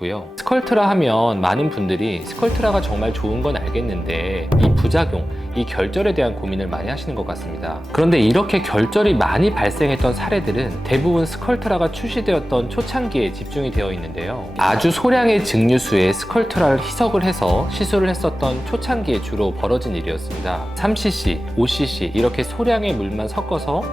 있고요. 스컬트라 하면 많은 분들이 스컬트라가 정말 좋은 건 알겠는데 이 부작용, 이 결절에 대한 고민을 많이 하시는 것 같습니다. 그런데 이렇게 결절이 많이 발생했던 사례들은 대부분 스컬트라가 출시되었던 초창기에 집중이 되어 있는데요. 아주 소량의 증류수에 스컬트라를 희석을 해서 시술을 했었던 초창기에 주로 벌어진 일이었습니다. 3cc, 5cc 이렇게 소량의 물만 섞어서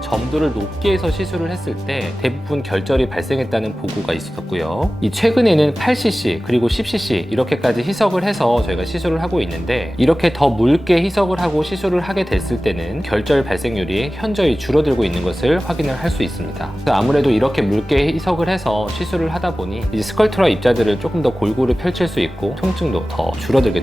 점도를 높게 해서 시술을 했을 때 대부분 결절이 발생했다는 보고가 있었고요. 이 최근에는 8cc 그리고 10cc 이렇게까지 희석을 해서 저희가 시술을 하고 있는데 이렇게 더 묽게 희석을 하고 시술을 하게 됐을 때는 결절 발생률이 현저히 줄어들고 있는 것을 확인을 할 수 있습니다. 아무래도 이렇게 묽게 희석을 해서 시술을 하다 보니 이제 스컬트라 입자들을 조금 더 골고루 펼칠 수 있고 통증도 더 줄어들게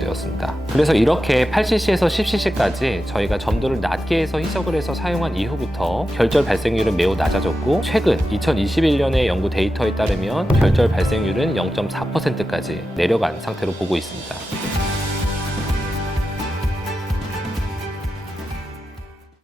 되었습니다. 그래서 이렇게 8cc에서 10cc까지 저희가 점도를 낮게 해서 희석을 해서 사용한 이후부터 결절 발생률은 매우 낮아졌고 최근 2021년의 연구 데이터에 따르면 결절 발생률은 0.4% 4%까지 내려간 상태로 보고 있습니다.